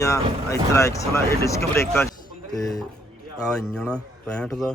ਜਾਂ ਇਸ ਐਕਸਲ ਆ ਇਹ ਡਿਸਕ ਬ੍ਰੇਕਾਂ ਤੇ ਆ ਇੰਜਣ 65 ਦਾ।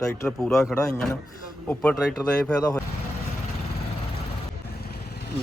ਟਰੈਕਟਰ ਪੂਰਾ ਖੜਾ ਇੰਜਣ। ਉੱਪਰ ਟਰੈਕਟਰ ਦਾ ਇਹ ਫਾਇਦਾ ਹੋਇਆ।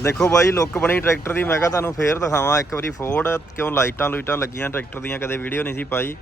ਦੇਖੋ ਬਾਈ, ਲੁੱਕ ਬਣੀ ਟਰੈਕਟਰ ਦੀ। ਮੈਂ ਕਿਹਾ ਤੁਹਾਨੂੰ ਫੇਰ ਦਿਖਾਵਾਂ। ਇੱਕ ਵਾਰੀ ਫੋਰਡ ਕਿਉਂ ਲਾਈਟਾਂ ਲੂਈਟਾਂ ਲੱਗੀਆਂ ਟਰੈਕਟਰ ਦੀਆਂ? ਕਦੇ ਵੀਡੀਓ ਨਹੀਂ ਸੀ ਪਾਈ।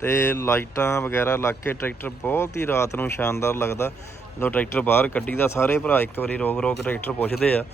ਤੇ ਲਾਈਟਾਂ ਵਗੈਰਾ ਲੱਗ ਕੇ ਟਰੈਕਟਰ ਬਹੁਤ ਹੀ ਰਾਤ ਨੂੰ ਸ਼ਾਨਦਾਰ ਲੱਗਦਾ। ਜਦੋਂ ਟਰੈਕਟਰ ਬਾਹਰ ਕੱਢੀਦਾ, ਸਾਰੇ ਭਰਾ ਇੱਕ ਵਾਰੀ ਰੋਕ ਰੋਕ ਟਰੈਕਟਰ ਪੁੱਛਦੇ ਆ।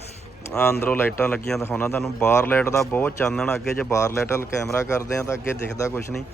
ਆ ਅੰਦਰੋਂ ਲਾਈਟਾਂ ਲੱਗੀਆਂ ਦਿਖਾਉਣਾ ਤੁਹਾਨੂੰ। ਬਾਰ ਲਾਈਟ ਦਾ ਬਹੁਤ ਚਾਨਣ ਅੱਗੇ ਜੇ ਬਾਰ ਲਾਈਟ ਵੱਲ ਕੈਮਰਾ ਕਰਦੇ ਆ ਤਾਂ ਅੱਗੇ ਦਿਖਦਾ ਕੁਝ ਨਹੀਂ।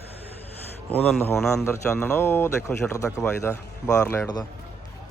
ਉਹਦਾ ਦਿਖਾਉਣਾ ਅੰਦਰ ਚਾਨਣ, ਉਹ ਦੇਖੋ ਸ਼ਟਰ ਤੱਕ ਵੱਜਦਾ ਬਾਰ ਲਾਈਟ ਦਾ।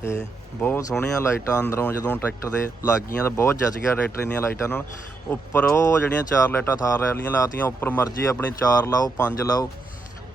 ਤੇ ਬਹੁਤ ਸੋਹਣੀਆਂ ਲਾਈਟਾਂ ਅੰਦਰੋਂ ਜਦੋਂ ਟਰੈਕਟਰ ਦੇ ਲੱਗ ਗਈਆਂ ਤਾਂ ਬਹੁਤ ਜੱਜ ਗਿਆ ਟਰੈਕਟਰ ਇੰਨੀਆਂ ਲਾਈਟਾਂ ਨਾਲ। ਉੱਪਰ ਉਹ ਜਿਹੜੀਆਂ ਚਾਰ ਲਾਈਟਾਂ ਥਾਰ ਵਾਲੀਆਂ ਲਾਤੀਆਂ, ਉੱਪਰ ਮਰਜ਼ੀ ਆਪਣੇ ਚਾਰ ਲਾਓ, ਪੰਜ ਲਾਓ।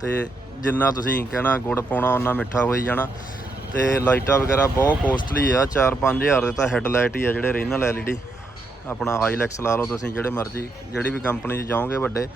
ਤੇ ਜਿੰਨਾ ਤੁਸੀਂ ਕਹਿਣਾ ਗੁੜ ਪਾਉਣਾ ਉਹਨਾਂ ਮਿੱਠਾ ਹੋਈ ਜਾਣਾ। ਤੇ ਲਾਈਟਾਂ ਵਗੈਰਾ ਬਹੁਤ ਕੋਸਟਲੀ ਆ 4-5000 ਦੇ ਤਾਂ ਹੈੱਡ ਲਾਈਟ ਹੀ ਆ ਜਿਹੜੇ ਰੀਨਲ ਐਲਈਡੀ ਆਪਣਾ ਹਾਈਲੈਕਸ ਲਾ ਲਓ ਤੁਸੀਂ ਜਿਹੜੇ ਮਰਜ਼ੀ, ਜਿਹੜੀ ਵੀ ਕੰਪਨੀ 'ਚ ਜਾਓਗੇ ਵੱਡੇ,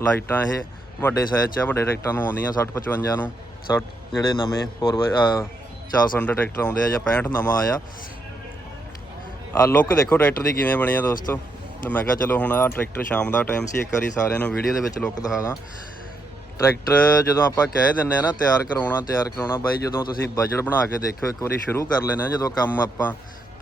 ਲਾਈਟਾਂ ਇਹ ਵੱਡੇ ਸਾਈਜ਼ 'ਚ ਆ, ਵੱਡੇ ਟਰੈਕਟਰਾਂ ਨੂੰ ਆਉਂਦੀਆਂ 60 55 ਨੂੰ 60 ਜਿਹੜੇ ਨਵੇਂ 4 400 ਟਰੈਕਟਰ ਆਉਂਦੇ ਆ ਜਾਂ 65 ਨਵਾਂ ਆਇਆ। ਆ ਲੁੱਕ ਦੇਖੋ ਟਰੈਕਟਰ ਦੀ ਕਿਵੇਂ ਬਣੀ ਆ ਦੋਸਤੋ। ਤੇ ਮੈਂ ਕਿਹਾ ਚਲੋ ਹੁਣ ਆ ਟਰੈਕਟਰ ਸ਼ਾਮ ਦਾ ਟਾਈਮ ਸੀ, ਇੱਕ ਵਾਰੀ ਸਾਰਿਆਂ ਨੂੰ ਵੀਡੀਓ ਦੇ ਵਿੱਚ ਲੁੱਕ ਦਿਖਾ ਦਾਂ। ਟਰੈਕਟਰ ਜਦੋਂ ਆਪਾਂ ਕਹਿ ਦਿੰਨੇ ਆ ਨਾ ਤਿਆਰ ਕਰਾਉਣਾ ਤਿਆਰ ਕਰਾਉਣਾ, ਬਾਈ ਜਦੋਂ ਤੁਸੀਂ ਬਜਟ ਬਣਾ ਕੇ ਦੇਖਿਓ, ਇੱਕ ਵਾਰੀ ਸ਼ੁਰੂ ਕਰ ਲੈਣਾ ਜਦੋਂ ਕੰਮ ਆਪਾਂ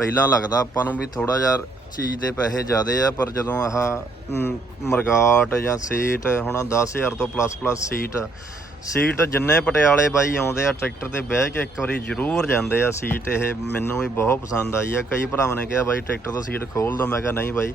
ਪਹਿਲਾਂ ਲੱਗਦਾ ਆਪਾਂ ਨੂੰ ਵੀ ਥੋੜਾ ਜਿਹਾ ਚੀਜ਼ ਦੇ ਪੈਸੇ ਜ਼ਿਆਦੇ ਆ, ਪਰ ਜਦੋਂ ਆਹ ਮਰਗਾਟ ਜਾਂ ਸੀਟ, ਹੁਣ ਆਹ 10000 ਤੋਂ ਪਲੱਸ ਪਲੱਸ ਸੀਟ ਸੀਟ ਜਿੰਨੇ ਪਟਿਆਲੇ ਬਾਈ ਆਉਂਦੇ ਆ, ਟਰੈਕਟਰ ਤੇ ਬਹਿ ਕੇ ਇੱਕ ਵਾਰੀ ਜ਼ਰੂਰ ਜਾਂਦੇ ਆ ਸੀਟ, ਇਹ ਮੈਨੂੰ ਵੀ ਬਹੁਤ ਪਸੰਦ ਆਈ ਆ। ਕਈ ਭਰਾਵਾਂ ਨੇ ਕਿਹਾ, ਬਾਈ, ਟਰੈਕਟਰ ਤੋਂ ਸੀਟ ਖੋਲ ਦੋ। ਮੈਂ ਕਿਹਾ, ਨਹੀਂ ਬਾਈ,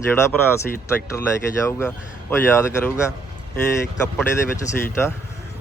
ਜਿਹੜਾ ਭਰਾ ਸੀਟ ਟਰੈਕਟਰ ਲੈ ਕੇ ਜਾਊਗਾ, ਉਹ ਯਾਦ ਕਰੂਗਾ, ਇਹ ਕੱਪੜੇ ਦੇ ਵਿੱਚ ਸੀਟ ਆ।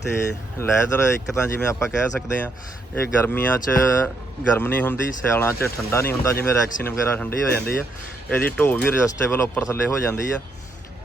ਤੇ ਲੈਦਰ ਇੱਕ ਤਾਂ ਜਿਵੇਂ ਆਪਾਂ ਕਹਿ ਸਕਦੇ ਆ ਇਹ ਗਰਮੀਆਂ 'ਚ ਗਰਮ ਨਹੀਂ ਹੁੰਦੀ, ਸਿਆਲਾਂ 'ਚ ਠੰਡਾ ਨਹੀਂ ਹੁੰਦਾ, ਜਿਵੇਂ ਰੈਕਸਿਨ ਵਗੈਰਾ ਠੰਡੀ ਹੋ ਜਾਂਦੀ ਆ, ਇਹਦੀ ਢੋ ਵੀ ਐਡਜਸਟੇਬਲ ਉੱਪਰ ਥੱਲੇ ਹੋ ਜਾਂਦੀ ਆ।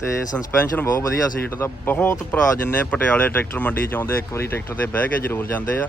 ਤੇ ਸਸਪੈਂਸ਼ਨ ਬਹੁਤ ਵਧੀਆ ਸੀਟ ਦਾ, ਬਹੁਤ ਭਰਾ ਜਿੰਨੇ ਪਟਿਆਲੇ ਟਰੈਕਟਰ ਮੰਡੀ 'ਚ ਆਉਂਦੇ, ਇੱਕ ਵਾਰੀ ਟਰੈਕਟਰ ਤੇ ਬਹਿ ਕੇ ਜ਼ਰੂਰ ਜਾਂਦੇ ਆ।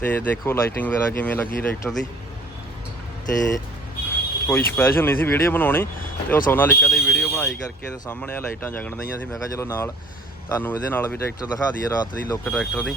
ਤੇ ਦੇਖੋ ਲਾਈਟਿੰਗ ਵਗੈਰਾ ਕਿਵੇਂ ਲੱਗੀ ਟਰੈਕਟਰ ਦੀ। ਤੇ ਕੋਈ ਸਪੈਸ਼ਲ ਨਹੀਂ ਸੀ ਵੀਡੀਓ ਬਣਾਉਣੀ, ਤੇ ਉਹ ਸੋਨਾਲੀਕਾ ਦੀ ਵੀਡੀਓ ਬਣਾਈ ਕਰਕੇ ਤੇ ਸਾਹਮਣੇ ਆ ਲਾਈਟਾਂ ਜਗਣ ਦਈਆਂ ਸੀ, ਮੈਂ ਕਿਹਾ ਚਲੋ ਨਾਲ ਤੁਹਾਨੂੰ ਇਹਦੇ ਨਾਲ ਵੀ ਟਰੈਕਟਰ ਦਿਖਾ ਦਈਏ, ਰਾਤ ਦੀ ਲੁੱਕ ਟਰੈਕਟਰ ਦੀ।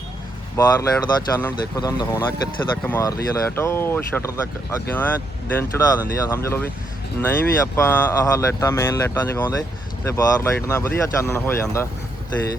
ਬਾਰ ਲਾਈਟ ਦਾ ਚਾਨਣ ਦੇਖੋ, ਤੁਹਾਨੂੰ ਦਿਖਾਉਣਾ ਕਿੱਥੇ ਤੱਕ ਮਾਰਦੀ ਹੈ ਲਾਈਟ ਉਹ ਸ਼ਟਰ ਤੱਕ ਅੱਗੇ ਐ ਦਿਨ ਚੜਾ ਦਿੰਦੀ ਆ, ਸਮਝ ਲਓ ਵੀ। ਨਹੀਂ ਵੀ ਆਪਾਂ ਆਹ ਲਾਈਟਾਂ ਮੇਨ ਲਾਈਟਾਂ ਜਗਾਉਂਦੇ ਤੇ ਬਾਰ ਲਾਈਟ ਨਾਲ ਵਧੀਆ ਚਾਨਣ ਹੋ ਜਾਂਦਾ। ਤੇ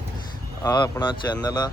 ਆਹ ਆਪਣਾ ਚੈਨਲ ਆ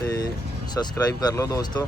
ਤੇ ਸਬਸਕ੍ਰਾਈਬ ਕਰ ਲਓ ਦੋਸਤੋ।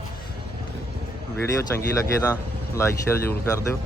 ਵੀਡੀਓ ਚੰਗੀ ਲੱਗੇ ਤਾਂ ਲਾਈਕ ਸ਼ੇਅਰ ਜ਼ਰੂਰ ਕਰ ਦਿਓ।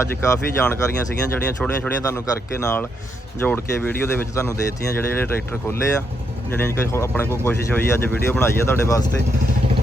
ਅੱਜ ਕਾਫੀ ਜਾਣਕਾਰੀਆਂ ਸੀਗੀਆਂ, ਜਿਹੜੀਆਂ ਛੋਟੀਆਂ ਛੋਟੀਆਂ ਤੁਹਾਨੂੰ ਕਰਕੇ ਨਾਲ ਜੋੜ ਕੇ ਵੀਡੀਓ ਦੇ ਵਿੱਚ ਤੁਹਾਨੂੰ ਦੇਤੀਆਂ, ਜਿਹੜੇ ਜਿਹੜੇ ਟਰੈਕਟਰ ਖੋਲੇ ਆ, ਜਿਹੜੀਆਂ ਕਿ ਆਪਣੇ ਕੋਲ ਕੋਸ਼ਿਸ਼ ਹੋਈ ਅੱਜ ਵੀਡੀਓ ਬਣਾਈ ਆ ਤੁਹਾਡੇ ਵਾਸਤੇ,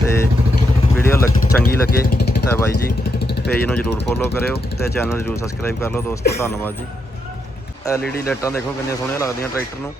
ਤੇ ਵੀਡੀਓ ਲੱਗ- ਚੰਗੀ ਲੱਗੇ ਤਾਂ ਬਾਈ ਜੀ, ਪੇਜ ਨੂੰ ਜਰੂਰ ਫੋਲੋ ਕਰਿਓ ਤੇ ਚੈਨਲ ਜਰੂਰ ਸਬਸਕ੍ਰਾਈਬ ਕਰ ਲਓ ਦੋਸਤੋ, ਧੰਨਵਾਦ ਜੀ। LED ਲਾਈਟਾਂ ਦੇਖੋ ਕਿੰਨੀਆਂ ਸੋਹਣੀਆਂ ਲੱਗਦੀਆਂ ਟਰੈਕਟਰ ਨੂੰ।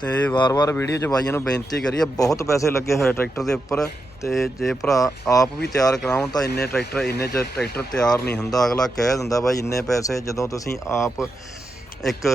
ਤੇ ਵਾਰ-ਵਾਰ ਵੀਡੀਓ 'ਚ ਬਾਈਆਂ ਨੂੰ ਬੇਨਤੀ ਕਰੀਏ, ਬਹੁਤ ਪੈਸੇ ਲੱਗੇ ਹੋਏ ਟਰੈਕਟਰ ਦੇ ਉੱਪਰ ਤੇ ਜੇ ਭਰਾ ਆਪ ਵੀ ਤਿਆਰ ਕਰਾਉਣ ਤਾਂ ਇੰਨੇ ਟਰੈਕਟਰ, ਇੰਨੇ ਚ ਟਰੈਕਟਰ ਤਿਆਰ ਨਹੀਂ ਹੁੰਦਾ। ਅਗਲਾ ਕਹਿ ਦਿੰਦਾ, ਬਾਈ, ਇੰਨੇ ਪੈਸੇ ਜਦੋਂ ਤੁਸੀਂ ਆਪ ਇੱਕ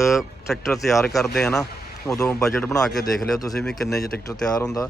ਟਰੈਕਟਰ ਤਿਆਰ ਕਰਦੇ ਆ ਨਾ, ਉਦੋਂ ਬਜਟ ਬਣਾ ਕੇ ਦੇਖ ਲਿਓ ਤੁਸੀਂ ਵੀ ਕਿੰਨੇ ਚ ਟਰੈਕਟਰ ਤਿਆਰ ਹੁੰਦਾ।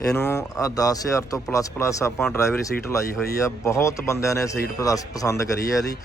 ਇਹਨੂੰ ਆ 10000 ਤੋਂ ਪਲੱਸ ਪਲੱਸ ਆਪਾਂ ਡਰਾਈਵਰੀ ਸੀਟ ਲਾਈ ਹੋਈ ਆ। ਬਹੁਤ ਬੰਦਿਆਂ ਨੇ ਸੀਟ ਪਸੰਦ ਕਰੀ ਹੈ ਇਹਦੀ।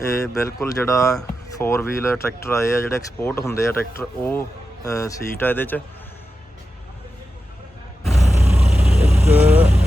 ਇਹ ਬਿਲਕੁਲ ਜਿਹੜਾ 4 ਵੀਲ ਟਰੈਕਟਰ ਆਏ ਆ, ਜਿਹੜੇ ਐਕਸਪੋਰਟ ਹੁੰਦੇ ਆ ਟਰੈਕਟਰ, ਉਹ ਸੀਟ ਆ ਇਹਦੇ ਚ। ਇੱਕ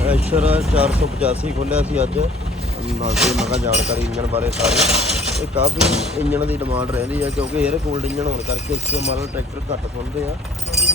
ਐਸ਼ਰ 485 ਖੋਲਿਆ ਸੀ ਅੱਜ। ਨਾਜ਼ੇ ਮੈਂ ਕਿਹਾ ਜਾਣਕਾਰੀ ਇੰਜਨ ਬਾਰੇ ਸਾਰੀ। ਇਹ ਕਾਫੀ ਇੰਜਨ ਦੀ ਡਿਮਾਂਡ ਰਹਿੰਦੀ ਹੈ ਕਿਉਂਕਿ 에ਅਰ ਕੂਲਡ ਇੰਜਨ ਹੋਣ ਕਰਕੇ ਇਸ ਮਾਡਲ ਟਰੈਕਟਰ ਘੱਟ ਖੁੱਲਦੇ ਆ।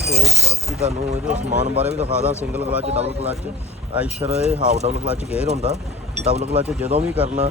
ਤੇ ਬਾਕੀ ਤੁਹਾਨੂੰ ਇਹਦੇ ਸਮਾਨ ਬਾਰੇ ਵੀ ਦਿਖਾ ਦਾਂ single clutch double clutch Eicher ਇਹ ਹਾਫ ਡਬਲ ਕਲਚ ਗੇਅਰ ਹੁੰਦਾ। ਡਬਲ ਕਲਚ ਜਦੋਂ ਵੀ ਕਰਨਾ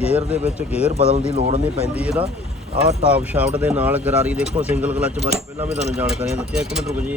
ਗੇਅਰ ਦੇ ਵਿੱਚ ਗੇਅਰ ਬਦਲਣ ਦੀ ਲੋੜ ਨਹੀਂ ਪੈਂਦੀ ਇਹਦਾ। ਆਹ ਟਾਪ ਸ਼ਾਫਟ ਦੇ ਨਾਲ ਗਰਾਰੀ ਦੇਖੋ ਸਿੰਗਲ ਕਲਚ ਬਾਰੇ ਪਹਿਲਾਂ ਵੀ ਤੁਹਾਨੂੰ ਜਾਣਕਾਰੀਆਂ ਦਿੱਤੀਆਂ ਇੱਕ ਮਿੰਟ ਰੁਕ ਜੀ।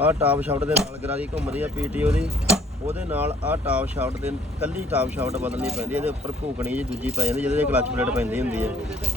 ਆਹ ਟਾਪ ਸ਼ਾਫਟ ਦੇ ਨਾਲ ਗਰਾਰੀ ਘੁੰਮਦੀ ਆ ਪੀਟੀਓ ਦੀ। ਉਹਦੇ ਨਾਲ ਆਹ ਟਾਪ ਸ਼ਾਫਟ ਦੇ, ਕੱਲੀ ਟਾਪ ਸ਼ਾਫਟ ਬਦਲਣੀ ਪੈਂਦੀ ਹੈ ਇਹਦੇ ਉੱਪਰ ਭੂਕਣੀ ਜੀ ਦੂਜੀ ਪੈ ਜਾਂਦੀ, ਜਿਹਦੇ ਤੇ ਕਲਚ ਪਲੇਟ ਪੈਂਦੀ ਹੁੰਦੀ ਹੈ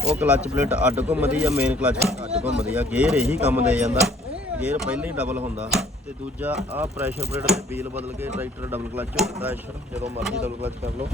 ਉਹ ਕਲਚ ਪਲੇਟ ਅੱਡ ਘੁੰਮਦੀ ਆ ਮੇਨ ਕਲਚ ਅੱਡ ਘੁੰਮਦੀ ਆ। ਗੇਅਰ ਇਹੀ ਕੰਮ ਦੇ ਜਾਂਦਾ। ਗੇਅਰ ਪਹਿਲਾਂ ਹੀ ਡਬਲ ਹੁੰਦਾ। ਤੇ ਦੂਜਾ, ਆਹ ਪ੍ਰੈਸ਼ਰ ਪਲੇਟ ਤੇ ਵੀਲ ਬਦਲ ਕੇ ਟਰੈਕਟਰ ਡਬਲ ਕਲਚ ਹੁੰਦਾ ਜਦੋਂ ਮਰਜ਼ੀ ਡਬਲ ਕਲਚ ਕਰ ਲਓ।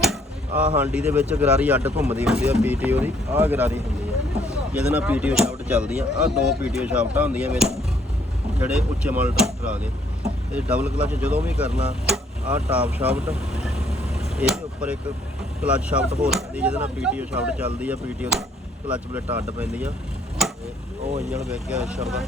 ਆਹ ਹਾਂਡੀ ਦੇ ਵਿੱਚ ਗਰਾਰੀ ਅੱਡ ਘੁੰਮਦੀ ਹੁੰਦੀ ਆ ਪੀਟੀਓ ਦੀ, ਆਹ ਗਰਾਰੀ ਹੁੰਦੀ ਆ। ਜਿਹਦੇ ਨਾਲ ਪੀਟੀਓ ਸ਼ਾਫਟ ਚੱਲਦੀ ਆ, ਆਹ ਦੋ ਪੀਟੀਓ ਸ਼ਾਫਟਾਂ ਹੁੰਦੀਆਂ ਵਿੱਚ, ਜਿਹੜੇ ਉੱਚੇ ਮਾਲ ਟਰੈਕਟਰ ਆ ਗਏ। ਤੇ ਡਬਲ ਕਲਚ ਜਦੋਂ ਵੀ ਕਰਨਾ, ਆਹ ਟਾਪ ਸ਼ਾਫਟ ਇਹਦੇ ਉੱਪਰ ਇੱਕ ਕਲਚ ਸ਼ਾਫਟ ਹੋਰ ਪੈਂਦੀ, ਜਿਹਦੇ ਨਾਲ ਪੀਟੀਓ ਸ਼ਾਫਟ ਚੱਲਦੀ ਆ ਪੀਟੀਓ ਦੀ ਕਲਚ ਪਲੇਟ ਅੱਡ ਪੈਂਦੀਆਂ ਤੇ ਉਹ ਇੰਜਣ ਵੇਖ ਗਿਆ ਐਸ਼ਰ ਦਾ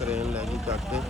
ਕਰੇਨ ਲੈ ਗਈ ਚੱਕ ਕੇ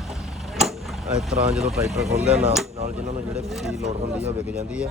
ਇਸ ਤਰ੍ਹਾਂ ਜਦੋਂ ਟਰੈਕਟਰ ਖੁੱਲਦਾ ਨਾਲ ਦੀ ਨਾਲ ਜਿਨ੍ਹਾਂ ਨੂੰ ਜਿਹੜੇ ਚੀਜ਼ ਲੋਡ ਹੁੰਦੀ ਆ, ਉਹ ਵਿਕ ਜਾਂਦੀ ਆ।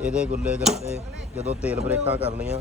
ਇਹਦੇ ਗੁੱਲੇ ਗੱਲੇ ਜਦੋਂ ਤੇਲ ਬ੍ਰੇਕਾਂ ਕਰਨੀਆਂ,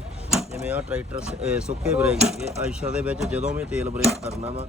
ਜਿਵੇਂ ਆਹ ਟਰੈਕਟਰ ਸੁੱਕੇ ਬ੍ਰੇਕ ਸੀਗੇ ਆਇਸ਼ਰ ਦੇ ਵਿੱਚ ਜਦੋਂ ਵੀ ਤੇਲ ਬ੍ਰੇਕ ਕਰਨਾ ਵਾ,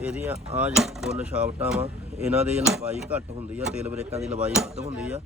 ਇਹਦੀਆਂ ਆ ਜਿਹੜੀ ਗੁੱਲ ਸ਼ਾਫਟਾਂ ਵਾ, ਇਹਨਾਂ ਦੀ ਲੰਬਾਈ ਘੱਟ ਹੁੰਦੀ ਆ, ਤੇਲ ਬ੍ਰੇਕਾਂ ਦੀ ਲੰਬਾਈ ਵੱਧ ਹੁੰਦੀ ਆ।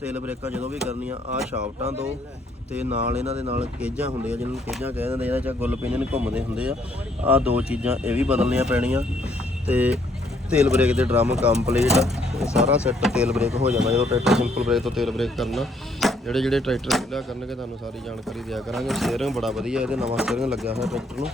ਤੇਲ ਬ੍ਰੇਕਾਂ ਜਦੋਂ ਵੀ ਕਰਨੀਆਂ ਆ ਸ਼ਾਫਟਾਂ ਦੋ, ਤੇ ਨਾਲ ਇਹਨਾਂ ਦੇ ਨਾਲ ਕੇਜਾਂ ਹੁੰਦੀਆਂ, ਜਿਹਨਾਂ ਨੂੰ ਕੇਜਾਂ ਕਹਿ ਦਿੰਦੇ ਇਹਨਾਂ 'ਚ ਗੁੱਲ ਪਿੰਜਨ ਘੁੰਮਦੇ ਹੁੰਦੇ ਆ। ਆ ਦੋ ਚੀਜ਼ਾਂ ਇਹ ਵੀ ਬਦਲਣੀਆਂ ਪੈਣੀਆਂ, ਤੇ ਤੇਲ ਬ੍ਰੇਕ ਦੇ ਡਰਮ ਕੰਪਲੀਟ, ਇਹ ਸਾਰਾ ਸੈੱਟ ਤੇਲ ਬ੍ਰੇਕ ਹੋ ਜਾਂਦਾ। ਜਦੋਂ ਟਰੈਕਟਰ ਸਿੰਪਲ ਬ੍ਰੇਕ ਤੋਂ ਤੇਲ ਬ੍ਰੇਕ ਕਰਨਾ, ਜਿਹੜੇ ਜਿਹੜੇ ਟਰੈਕਟਰ ਲਿਆ ਕਰਨਗੇ, ਤੁਹਾਨੂੰ ਸਾਰੀ ਜਾਣਕਾਰੀ ਦਿਆ ਕਰਾਂਗੇ। ਸਟੀਅਰਿੰਗ ਬੜਾ ਵਧੀਆ, ਇਹਦੇ ਨਵਾਂ ਸਟੀਅਰਿੰਗ ਲੱਗਿਆ ਹੋਇਆ ਟਰੈਕਟਰ ਨੂੰ।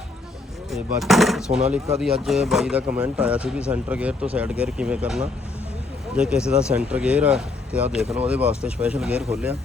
ਤੇ ਬਾਕੀ ਸੋਨਾਲੀਕਾ ਦੀ ਅੱਜ ਬਾਈ ਦਾ ਕਮੈਂਟ ਆਇਆ ਸੀ ਵੀ ਸੈਂਟਰ ਗੇਅਰ ਤੋਂ ਸਾਈਡ ਗੇਅਰ ਕਿਵੇਂ ਕਰਨਾ। ਜੇ ਕਿਸੇ ਦਾ ਸੈਂਟਰ ਗੇਅਰ ਆ, ਤੇ ਆਹ ਦੇਖ ਲਓ, ਉਹਦੇ ਵਾਸਤੇ ਸਪੈਸ਼ਲ ਗੇਅਰ ਖੋਲਿਆ।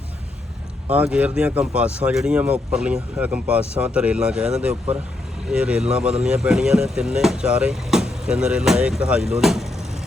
ਆਹ ਗੇਅਰ ਦੀਆਂ ਕੰਪਾਸਾਂ ਜਿਹੜੀਆਂ ਮੈਂ ਉੱਪਰਲੀਆਂ, ਕੰਪਾਸਾਂ ਤੇ ਰੇਲਾਂ ਕਹਿ ਦਿੰਦੇ ਉੱਪਰ। ਇਹ ਰੇਲਾਂ ਬਦਲਣੀਆਂ ਪੈਣੀਆਂ ਨੇ, ਤਿੰਨੇ, ਚਾਰੇ। ਤਿੰਨ ਰੇਲਾਂ, ਇਹ ਇੱਕ ਹਾਜਲੋ ਦੀ,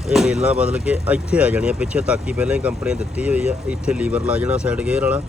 ਇਹ ਰੇਲਾਂ ਬਦਲ ਕੇ ਇੱਥੇ ਆ ਜਾਣੀਆਂ ਪਿੱਛੇ ਤੱਕ ਤਾਕੀ ਪਹਿਲਾਂ ਹੀ ਕੰਪਨੀ ਦਿੱਤੀ ਹੋਈ ਆ। ਇੱਥੇ ਲੀਵਰ ਲਾ ਜਾਣਾ ਸਾਈਡ ਗੇਅਰ ਵਾਲਾ,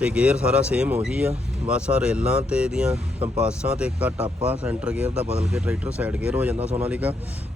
ਤੇ ਗੇਅਰ ਸਾਰਾ ਸੇਮ ਉਹੀ ਆ। ਬਸ ਆ ਰੇਲਾਂ ਤੇ ਇਹਦੀਆਂ ਕੰਪਾਸਾਂ ਤੇ ਇੱਕ ਟਾਪਾ ਸੈਂਟਰ ਗੇਅਰ ਦਾ ਬਦਲ ਕੇ ਟਰੈਕਟਰ ਸਾਈਡ ਗੇਅਰ ਹੋ ਜਾਂਦਾ ਸੋਨਾਲੀਕਾ।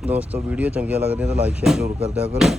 ਦੋਸਤੋ ਵੀਡੀਓ ਚੰਗੀਆਂ ਲੱਗਦੀਆਂ ਤਾਂ ਲਾਈਕ ਸ਼ੇਅਰ ਜ਼ਰੂਰ ਕਰ ਦਿਆ ਕਰੋ।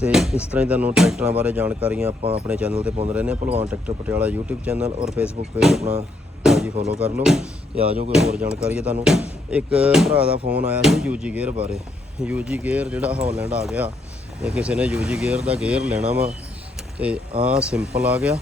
ਤੇ ਇਸ ਤਰ੍ਹਾਂ ਹੀ ਤੁਹਾਨੂੰ ਟਰੈਕਟਰਾਂ ਬਾਰੇ ਜਾਣਕਾਰੀਆਂ ਆਪਾਂ ਆਪਣੇ ਚੈਨਲ ਤੇ ਪਾਉਂਦੇ ਰਹਿੰਦੇ ਹਾਂ। Bhalwan tractor Patiala YouTube channel ਔਰ Facebook ਪੇਜ ਆਪਣਾ ਜੀ ਫੋਲੋ ਕਰ ਲਓ। ਤੇ ਆ ਜਾਓ, ਕੋਈ ਹੋਰ ਜਾਣਕਾਰੀ ਹੈ ਤੁਹਾਨੂੰ। ਇੱਕ ਭਰਾ ਦਾ ਫੋਨ ਆਇਆ ਸੀ ਯੂਜੀ ਗੇਅਰ ਬਾਰੇ। ਯੂਜੀ ਗੇਅਰ ਜਿਹੜਾ ਹੌਲੈਂਡ ਆ ਗਿਆ, ਇਹ ਕਿਸੇ ਨੇ ਯੂਜੀ ਗੇਅਰ ਦਾ ਗੇਅਰ ਲੈਣਾ ਵਾ, ਤੇ ਆ ਸਿੰਪਲ ਆ ਗਿਆ,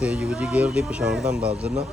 ਤੇ ਯੂਜੀ ਗੇਅਰ ਦੀ ਪਛਾਣ ਤੁਹਾਨੂੰ ਦੱਸ ਦਿੰਦਾ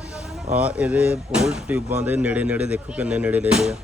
ਆ ਇਹਦੇ ਪੋਲ ਟਿਊਬਾਂ ਦੇ ਨੇੜੇ ਨੇੜੇ ਦੇਖੋ ਕਿੰਨੇ ਨੇੜੇ ਨੇੜੇ ਆ।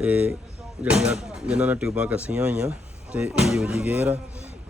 ਇਹ ਜਿਹੜੀਆਂ, ਜਿਨ੍ਹਾਂ ਨਾਲ ਟਿਊਬਾਂ ਕੱਸੀਆਂ ਹੋਈਆਂ, ਤੇ ਇਹ ਯੂਜੀ ਗੇਅਰ ਆ।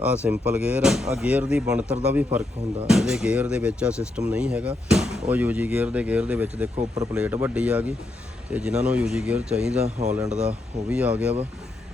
ਆ ਸਿੰਪਲ ਗੇਅਰ ਆ। ਗੇਅਰ ਦੀ ਬਣਤਰ ਦਾ ਵੀ ਫ਼ਰਕ ਹੁੰਦਾ। ਇਹਦੇ ਗੇਅਰ ਦੇ ਵਿੱਚ ਆ ਸਿਸਟਮ ਨਹੀਂ ਹੈਗਾ। ਉਹ ਯੂਜੀ ਗੇਅਰ ਦੇ ਗੇਅਰ ਦੇ ਵਿੱਚ ਦੇਖੋ, ਉੱਪਰ ਪਲੇਟ ਵੱਡੀ ਆ ਗਈ। ਤੇ ਜਿਨ੍ਹਾਂ ਨੂੰ ਯੂਜੀ ਗੇਅਰ ਚਾਹੀਦਾ ਹਾਲੈਂਡ ਦਾ, ਉਹ ਵੀ ਆ ਗਿਆ ਵਾ।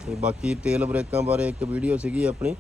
ਤੇ ਬਾਕੀ ਤੇਲ ਬ੍ਰੇਕਾਂ ਬਾਰੇ ਇੱਕ ਵੀਡੀਓ ਸੀਗੀ ਆਪਣੀ।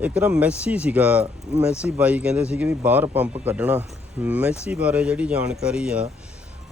ਇੱਕ ਨਾ ਮੈਸੀ ਸੀਗਾ। ਮੈਸੀ ਬਾਈ ਕਹਿੰਦੇ ਸੀਗੇ ਵੀ ਬਾਹਰ ਪੰਪ ਕੱਢਣਾ। ਮੈਸੀ ਬਾਰੇ ਜਿਹੜੀ ਜਾਣਕਾਰੀ ਆ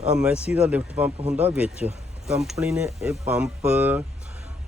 ਆ ਮੈਸੀ ਦਾ ਲਿਫਟ ਪੰਪ ਹੁੰਦਾ ਵਿੱਚ। ਕੰਪਨੀ ਨੇ ਇਹ ਪੰਪ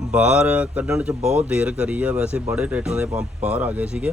ਬਾਹਰ ਕੱਢਣ ਚ ਬਹੁਤ ਦੇਰ ਕਰੀ ਆ, ਵੈਸੇ ਬੜੇ ਟਰੈਕਟਰ ਦੇ ਪੰਪ ਬਾਹਰ ਆ ਗਏ ਸੀਗੇ।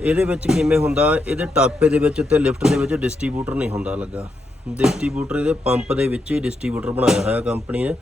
ਇਹਦੇ ਵਿੱਚ ਕਿਵੇਂ ਹੁੰਦਾ, ਇਹਦੇ ਟਾਪੇ ਦੇ ਵਿੱਚ ਤੇ ਲਿਫਟ ਦੇ ਵਿੱਚ ਡਿਸਟ੍ਰੀਬਿਊਟਰ ਨਹੀਂ ਹੁੰਦਾ ਲੱਗਾ। ਡਿਸਟ੍ਰੀਬਿਊਟਰ ਇਹਦੇ ਪੰਪ ਦੇ ਵਿੱਚ ਹੀ ਡਿਸਟ੍ਰੀਬਿਊਟਰ ਬਣਾਇਆ ਹੋਇਆ ਕੰਪਨੀ ਨੇ।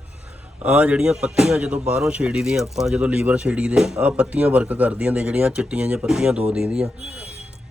ਆ ਜਿਹੜੀਆਂ ਪੱਤੀਆਂ ਜਦੋਂ ਬਾਹਰੋਂ ਛੇੜੀ ਦੀਆਂ, ਆਪਾਂ ਜਦੋਂ ਲੀਵਰ ਛੇੜੀ ਦੇ ਆ ਪੱਤੀਆਂ ਵਰਕ ਕਰਦੀਆਂ ਨੇ, ਜਿਹੜੀਆਂ ਚਿੱਟੀਆਂ ਜਿਹੀਆਂ ਪੱਤੀਆਂ ਦੋ ਦਿੰਦੀਆਂ।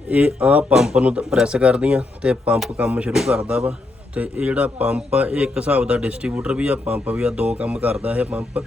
ਇਹ ਆ ਪੰਪ ਨੂੰ ਪ੍ਰੈਸ ਕਰਦੀਆਂ ਤੇ ਪੰਪ ਕੰਮ ਸ਼ੁਰੂ ਕਰਦਾ ਵਾ। ਤੇ ਇਹ ਜਿਹੜਾ ਪੰਪ ਆ, ਇਹ ਇੱਕ ਹਿਸਾਬ ਦਾ ਡਿਸਟ੍ਰੀਬਿਊਟਰ ਵੀ ਆ, ਪੰਪ ਵੀ ਆ, ਦੋ ਕੰਮ ਕਰਦਾ ਇਹ ਪੰਪ।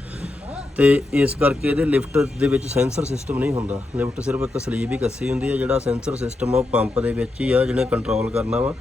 ਤੇ ਇਸ ਕਰਕੇ ਇਹਦੇ ਲਿਫਟ ਦੇ ਵਿੱਚ ਸੈਂਸਰ ਸਿਸਟਮ ਨਹੀਂ ਹੁੰਦਾ। ਲਿਫਟ ਸਿਰਫ ਇੱਕ ਸਲੀਬ ਹੀ ਕੱਸੀ ਹੁੰਦੀ ਹੈ, ਜਿਹੜਾ ਸੈਂਸਰ ਸਿਸਟਮ ਆ ਉਹ ਪੰਪ ਦੇ ਵਿੱਚ ਹੀ ਆ, ਜਿਹਨੇ ਕੰਟਰੋਲ ਕਰਨਾ ਵਾ।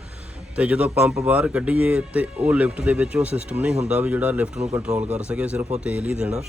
ਤੇ ਜਦੋਂ ਪੰਪ ਬਾਹਰ ਕੱਢੀਏ ਤੇ ਉਹ ਲਿਫਟ ਦੇ ਵਿੱਚ ਉਹ ਸਿਸਟਮ ਨਹੀਂ ਹੁੰਦਾ ਵੀ ਜਿਹੜਾ ਲਿਫਟ ਨੂੰ ਕੰਟਰੋਲ ਕਰ ਸਕੇ, ਸਿਰਫ ਉਹ ਤੇਲ ਹੀ ਦੇਣਾ।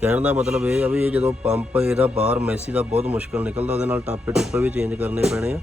ਕਹਿਣ ਦਾ ਮਤਲਬ ਇਹ ਆ ਵੀ ਇਹ ਜਦੋਂ ਪੰਪ ਇਹਦਾ ਬਾਹਰ ਮੈਸੀ ਦਾ ਬਹੁਤ ਮੁਸ਼ਕਲ ਨਿਕਲਦਾ, ਉਹਦੇ ਨਾਲ ਟਾਪੇ ਟੁੱਪੇ ਵੀ ਚੇਂਜ ਕਰਨੇ ਪੈਣੇ ਆ।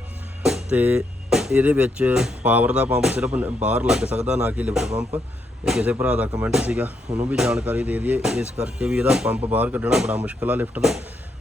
ਤੇ ਇਹਦੇ ਵਿੱਚ ਪਾਵਰ ਦਾ ਪੰਪ ਸਿਰਫ ਬਾਹਰ ਲੱਗ ਸਕਦਾ, ਨਾ ਕਿ ਲਿਫਟ ਪੰਪ। ਇਹ ਕਿਸੇ ਭਰਾ ਦਾ ਕਮੈਂਟ ਸੀਗਾ, ਉਹਨੂੰ ਵੀ ਜਾਣਕਾਰੀ ਦੇ ਦਈਏ। ਇਸ ਕਰਕੇ ਵੀ ਇਹਦਾ ਪੰਪ ਬਾਹਰ ਕੱਢਣਾ ਬੜਾ ਮੁਸ਼ਕਲ ਆ ਲਿਫਟ ਦਾ।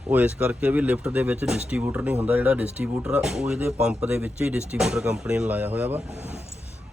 ਉਹ ਇਸ ਕਰਕੇ ਵੀ ਲਿਫਟ ਦੇ ਵਿੱਚ ਡਿਸਟ੍ਰੀਬਿਊਟਰ ਨਹੀਂ ਹੁੰਦਾ, ਜਿਹੜਾ ਡਿਸਟ੍ਰੀਬਿਊਟਰ ਆ, ਉਹ ਇਹਦੇ ਪੰਪ ਦੇ ਵਿੱਚ ਹੀ ਡਿਸਟ੍ਰੀਬਿਊਟਰ ਕੰਪਨੀ ਨੇ ਲਾਇਆ ਹੋਇਆ ਵਾ।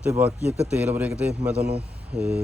ਤੇ ਬਾਕੀ ਇੱਕ ਤੇਲ ਬ੍ਰੇਕ ਤੇ ਮੈਂ ਤੁਹਾਨੂੰ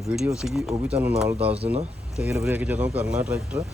ਵੀਡੀਓ ਸੀਗੀ, ਉਹ ਵੀ ਤੁਹਾਨੂੰ ਨਾਲ ਦੱਸ ਦਿੰਦਾ। ਤੇਲ ਬ੍ਰੇਕ ਜਦੋਂ ਕਰਨਾ ਟਰੈਕਟਰ,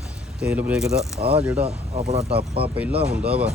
ਤੇਲ ਬ੍ਰੇਕ ਦਾ ਆ ਜਿਹੜਾ ਆਪਣਾ ਟਾਪਾ ਪਹਿਲਾ ਹੁੰਦਾ ਵਾ,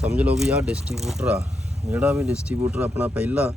ਸਮਝ ਲਓ ਵੀ ਆਹ ਡਿਸਟ੍ਰੀਬਿਊਟਰ ਆ। ਜਿਹੜਾ ਵੀ ਡਿਸਟ੍ਰੀਬਿਊਟਰ ਆਪਣਾ ਪਹਿਲਾ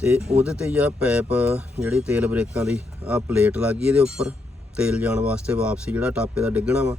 ਤੇ ਉਹਦੇ ਤੇ ਹੀ ਆ ਪੈਪ ਜਿਹੜੀ ਤੇਲ ਬ੍ਰੇਕਾਂ ਦੀ, ਆ ਪਲੇਟ ਲੱਗੀ ਇਹਦੇ ਉੱਪਰ। ਤੇਲ ਜਾਣ ਵਾਸਤੇ ਵਾਪਸੀ ਜਿਹੜਾ ਟਾਪੇ ਦਾ ਡਿੱਗਣਾ ਵਾ,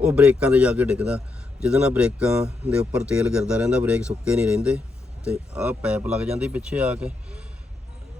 ਉਹ ਬ੍ਰੇਕਾਂ ਤੇ ਜਾ ਕੇ ਡਿੱਗਦਾ। ਜਿਹਦੇ ਨਾਲ ਬ੍ਰੇਕਾਂ ਦੇ ਉੱਪਰ ਤੇਲ ਗਿਰਦਾ ਰਹਿੰਦਾ, ਬ੍ਰੇਕ ਸੁੱਕੇ ਨਹੀਂ ਰਹਿੰਦੇ। ਤੇ ਆਹ ਪੈਪ ਲੱਗ ਜਾਂਦੀ ਪਿੱਛੇ ਆ ਕੇ।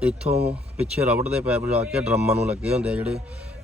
ਇੱਥੋਂ ਪਿੱਛੇ ਰਬੜ ਦੇ ਪੈਪ ਜਾ ਕੇ ਡਰਮਾਂ ਨੂੰ ਲੱਗੇ ਹੁੰਦੇ ਆ ਜਿਹੜੇ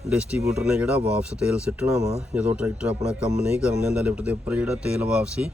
ਡਿਸਟ੍ਰੀਬਿਊਟਰ ਨੇ ਜਿਹੜਾ ਵਾਪਸ ਤੇਲ ਸਿੱਟਣਾ ਵਾ। ਜਦੋਂ ਟਰੈਕਟਰ ਆਪਣਾ ਕੰਮ ਨਹੀਂ ਕਰਨ ਦਿੰਦਾ, ਲਿਫਟ ਦੇ ਉੱਪਰ ਜਿਹੜਾ ਤੇਲ ਵਾਪਸੀ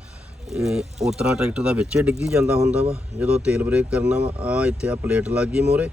ਇਹ ਉਤਰਾ ਟਰੈਕਟਰ ਦਾ ਵਿੱਚੇ ਡਿੱਗੀ ਜਾਂਦਾ ਹੁੰਦਾ ਵਾ। ਜਦੋਂ ਤੇਲ ਬ੍ਰੇਕ ਕਰਨਾ ਵਾ ਆ ਇੱਥੇ ਆ ਪਲੇਟ ਲੱਗ ਗਈ ਮੋਰੇ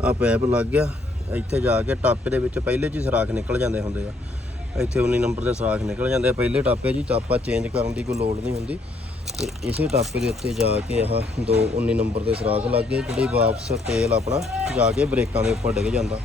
ਆ ਪੈਪ ਲੱਗ ਗਿਆ। ਇੱਥੇ ਜਾ ਕੇ ਟਾਪੇ ਦੇ ਵਿੱਚ ਪਹਿਲੇ ਜੀ ਹੀ ਸਰਾਖ ਨਿਕਲ ਜਾਂਦੇ ਹੁੰਦੇ ਆ। ਇੱਥੇ 19 ਨੰਬਰ ਦੇ ਸਰਾਖ ਨਿਕਲ ਜਾਂਦੇ ਆ। ਪਹਿਲੇ ਟਾਪੇ ਜੀ ਟਾਪਾ ਚੇਂਜ ਕਰਨ ਦੀ ਕੋਈ ਲੋੜ ਨਹੀਂ ਹੁੰਦੀ। ਤੇ ਇਸੇ ਟਾਪੇ ਦੇ ਉੱਤੇ ਜਾ ਕੇ ਆਹ ਦੋ 19 ਨੰਬਰ ਦੇ ਸਰਾਖ ਲੱਗ ਗਏ, ਜਿਹੜੀ ਵਾਪਸ ਤੇਲ ਆਪਣਾ ਜਾ ਕੇ ਬ੍ਰੇਕਾਂ ਦੇ ਉੱਪਰ ਡਿੱਗ ਜਾਂਦਾ।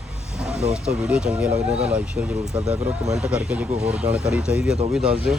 ਦੋਸਤੋ, ਵੀਡੀਓ ਚੰਗੀਆਂ ਲੱਗਦੀਆਂ ਤਾਂ ਲਾਈਕ ਸ਼ੇਅਰ ਜ਼ਰੂਰ ਕਰਦਿਆ ਕਰੋ। ਕਮੈਂਟ ਕਰਕੇ ਜੇ ਕੋਈ ਹੋਰ ਜਾਣਕਾਰੀ ਚਾਹੀਦੀ ਹੈ ਤਾਂ ਉਹ ਵੀ ਦੱਸ ਦਿਓ।